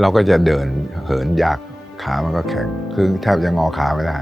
เราก็จะเดินเหินยากขามันก็แข็ง คือแทบจะงอขาไม่ได้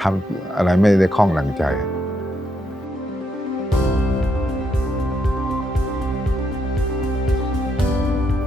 ทำอะไรไม่ได้คล่องหลังใจ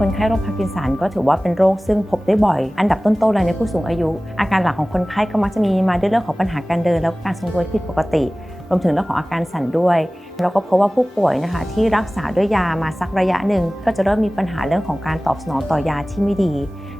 คนไข้โรคพาร์กินสันก็ถือว่าเป็นโรคซึ่งพบได้บ่อย อันดับต้นๆเลยในผู้สูงอายุ อาการหลักของคนไข้ก็มักจะมีมาด้วยเรื่องของปัญหาการเดิน แล้วก็การทรงตัวที่ผิดปกติ รวมถึงเรื่องของอาการสั่นด้วยแล้วก็พบว่าผู้ป่วยนะคะที่รักษาด้วยยามาสักระยะหนึ่ง ก็จะเริ่มมีปัญหาเรื่องของการตอบสนองต่อยาที่ไม่ดี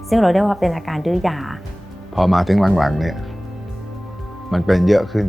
ซึ่งเราเรียกว่าเป็นอาการดื้อยา พอมาถึงหลังๆเนี่ยมันเป็นเยอะขึ้น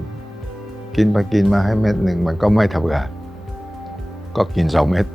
กินไปกินมาให้เม็ดหนึ่งมันก็ไม่ทำงานก็กินสองเม็ด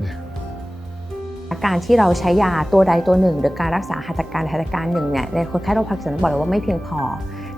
การที่เราใช้ยาตัวใดตัวหนึ่ง หรือการรักษาหัตถการหัตถการหนึ่งเนี่ยในคนไข้โรคพาร์กินสันบอกเลยว่าไม่เพียงพอ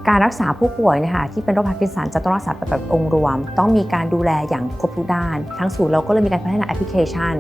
การรักษาผู้ป่วยนะคะที่เป็นโรคพาร์กินสันจะต้องรักษาแบบองค์รวม ต้องมีการดูแลอย่างครบทุกด้าน ทั้งศูนย์เราก็เลยมีการพัฒนาแอปพลิเคชัน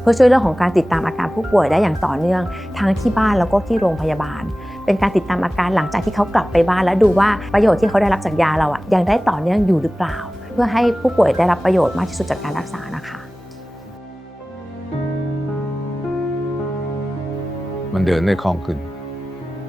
เพื่อช่วยเรื่องของการติดตามอาการผู้ป่วยได้อย่างต่อเนื่อง ทั้งที่บ้านแล้วก็ที่โรงพยาบาล เป็นการติดตามอาการหลังจากที่เขากลับไปบ้านแล้วดูว่าประโยชน์ที่เขาได้รับจากยาเราอะยังได้ต่อเนื่องอยู่หรือเปล่า เพื่อให้ผู้ป่วยได้รับประโยชน์มากที่สุดจากการรักษานะคะ มันเดินได้คล่องขึ้น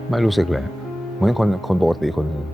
ไม่รู้สึกเลย เหมือนคนคนปกติคนอื่น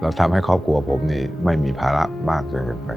เราทำให้ครอบครัวผมนี่ไม่มีภาระมากจนเกินไป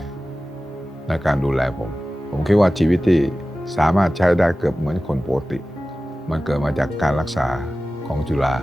ในการดูแลผม ผมคิดว่าชีวิตที่สามารถใช้ได้เกือบเหมือนคนปกติ มันเกิดมาจากการรักษาของจุฬา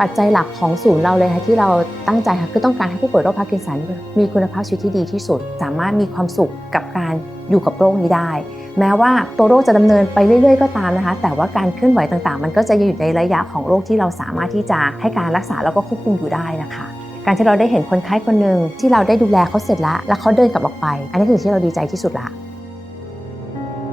ปัจจัยหลักของศูนย์เราเลยค่ะที่เราตั้งใจค่ะคือต้องการให้ผู้ป่วยโรคพาร์กินสันมีคุณภาพชีวิตที่ดีที่สุด สามารถมีความสุขกับการอยู่กับโรคนี้ได้ แม้ว่าตัวโรคจะดำเนินไปเรื่อยๆก็ตามนะคะ แต่ว่าการเคลื่อนไหวต่างๆ มันก็จะอยู่ในระยะของโรคที่เราสามารถที่จะให้การรักษาแล้วก็ควบคุมอยู่ได้นะคะการที่เราได้เห็นคนไข้คนหนึ่งที่เราได้ดูแลเขาเสร็จแล้ว แล้วเขาเดินกลับออกไป อันนี้คือที่เราดีใจที่สุดละ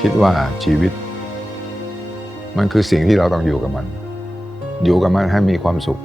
คิดว่าชีวิต มันคือสิ่งที่เราต้องอยู่กับมัน อยู่กับมันให้มีความสุข